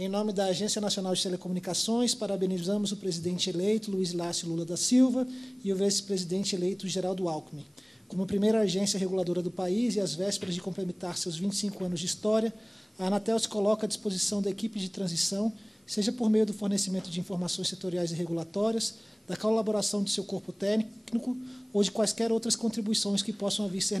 Em nome da Agência Nacional de Telecomunicações, parabenizamos o presidente eleito Luiz Inácio Lula da Silva e o vice-presidente eleito Geraldo Alckmin. Como primeira agência reguladora do país e às vésperas de complementar seus 25 anos de história, a Anatel se coloca à disposição da equipe de transição, seja por meio do fornecimento de informações setoriais e regulatórias, da colaboração de seu corpo técnico ou de quaisquer outras contribuições que possam vir ser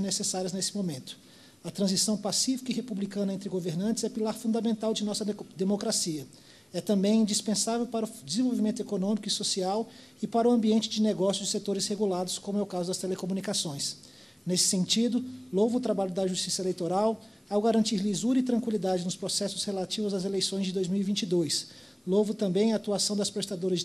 necessárias nesse momento. A transição pacífica e republicana entre governantes é pilar fundamental de nossa democracia. É também indispensável para o desenvolvimento econômico e social e para o ambiente de negócios de setores regulados, como é o caso das telecomunicações. Nesse sentido, louvo o trabalho da Justiça Eleitoral ao garantir lisura e tranquilidade nos processos relativos às eleições de 2022. Louvo também a atuação das prestadoras de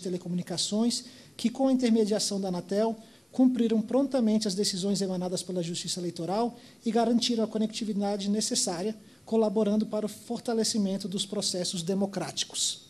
telecomunicações, que, com a intermediação da Anatel, cumpriram prontamente as decisões emanadas pela Justiça Eleitoral e garantiram a conectividade necessária, colaborando para o fortalecimento dos processos democráticos.